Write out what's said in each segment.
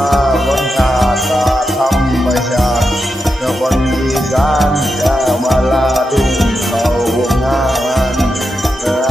มาฝนขาตาทำประชาแล้วคนอีสานจะมาลาทุ่งเขาวงงานเมื่อไร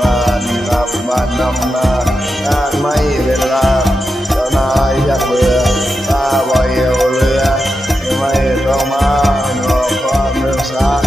วันกลับมานำนางานไม่เป็นลาเจ้านายอยากเบื่อตาบ่อยเอวเรือไม่ต้องมาหนอกความเรื่องสาร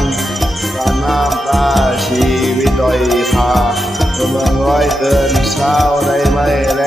กาน้ำตาชีวิตด้อยพาเมืองร้อยเกินเช้าได้ไม่แล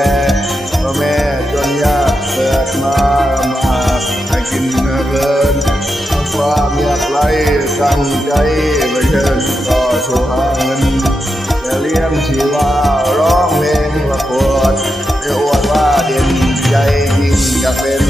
พ่อแม่จนยากเกิดมามาให้กินเกินความอยากไรตั้งใจไปเชิญต่อสู่หาเงินจะเลี้ยงชีวาร้องเพลงประกวดจะอวดว่าเด่นใจยิ่งจะเป็น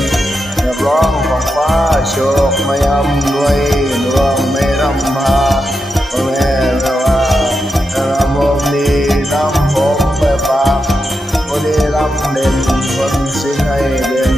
นักร้องของฟ้าโชคไม่อำนวยดวงไม่นำพาพ่อแม่ คนนี้ลำเด่นคนสิ้นให้เด่น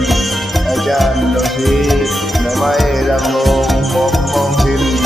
อาจารย์ดนตรีไม่ดำรงผมมองทิน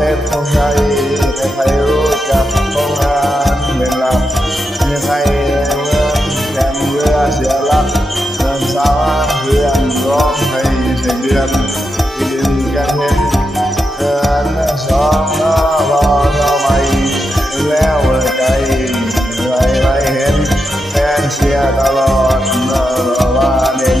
เชียร์ตลอดเมื่อว่าเด่น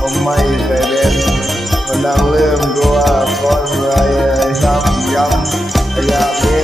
ผมไม่เคยเป็นมันดังเริ่มตัวคนเลยช้ำย้ำยากมี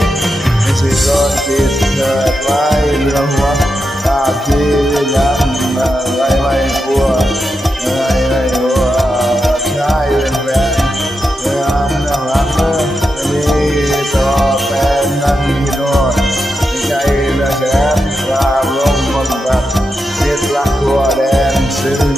ไม่ใช่คนคิดเกิดไว้เรื่องหัวตาที่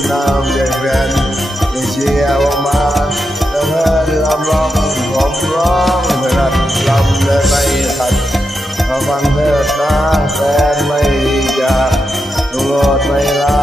ซึ่งน้ำใจแฟนไม่เชียว่ามาแล้วเธอลำร้องผมร้องถนัดลำเลยไม่ขัดมาฟังเถิดนะแฟนไม่จากดูโลดไม่ลา